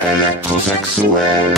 Elektrosexuell.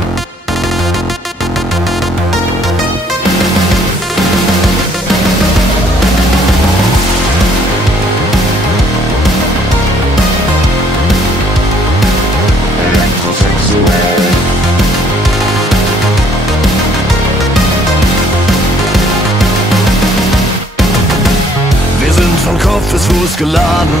Wir sind von Kopf bis Fuß geladen,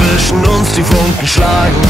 zwischen uns die Funken schlagen.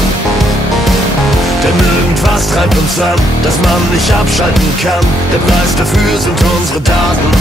Denn irgendwas treibt uns an, das man nicht abschalten kann. Der Preis dafür sind unsere Daten.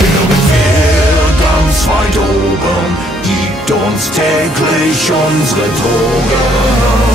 Irgendwer ganz weit oben gibt uns täglich unsere Drogen.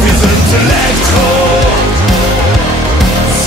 Wir sind Elektro,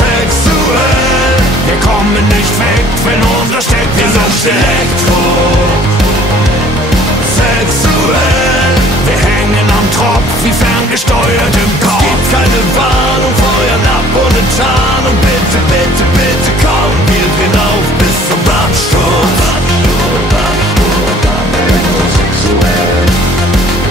sexuell. Wir kommen nicht weg, wenn unser steckt. Wir sind Elektro,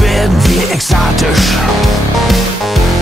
werden wir exatisch.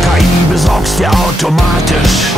KI besorgst dir automatisch.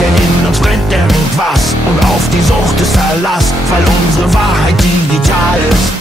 Denn in uns brennt irgendwas und auf die Sucht ist Verlass, weil unsere Wahrheit digital ist.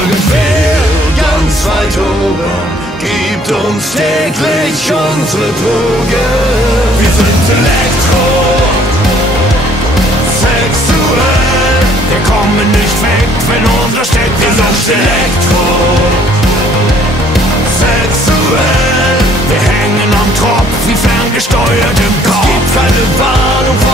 Irgendwer ganz weit oben gibt uns täglich unsere Drogen. Wir sind Elektro,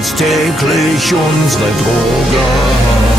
uns täglich unsere Drogen.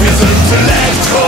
Wir sind Elektro,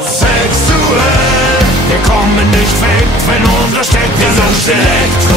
sexuell. Wir kommen nicht weg, wenn unser steckt. Wir sind Elektro,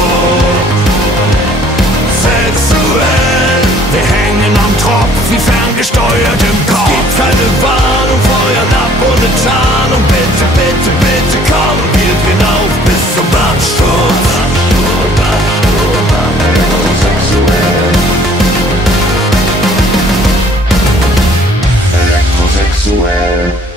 Elektrosexuell.